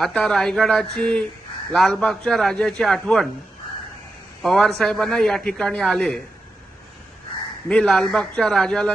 आता रायगडाची लालबागच्या राजाची आठवण पवारसाहेबांना या ठिकाणी आले. मी लालबागच्या राजाला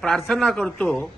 प्रार्थना करतो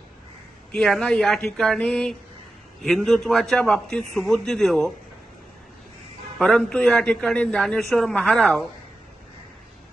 की यांना या ठिकाणी हिंदुत्वाच्या बाबतीत सुबुद्धी देवो. परंतु या ठिकाणी ज्ञानेश्वर महाराव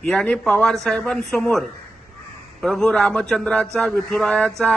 यांनी पवारसाहेबांसमोर प्रभू रामचंद्राचा विठुरायाचा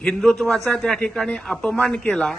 हिंदुत्वाचा त्या ठिकाणी अपमान केला.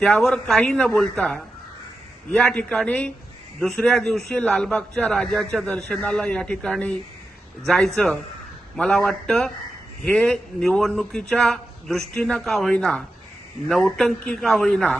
त्यावर काही न बोलता या ठिकाणी दुसऱ्या दिवशी लालबागच्या राजाच्या दर्शनाला या ठिकाणी जायचं. मला वाटतं हे निवडणुकीच्या दृष्टीनं का होईना नौटंकी का होईना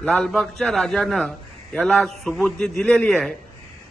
लालबागच्या राजानं याला सुबुद्धी दिलेली आहे.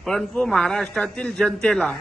परंतु महाराष्ट्रातील जनतेला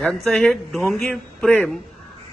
यांचं हे ढोंगी प्रेम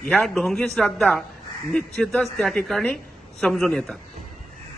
ह्या ढोंगी श्रद्धा निश्चितच त्या ठिकाणी समजून येतात.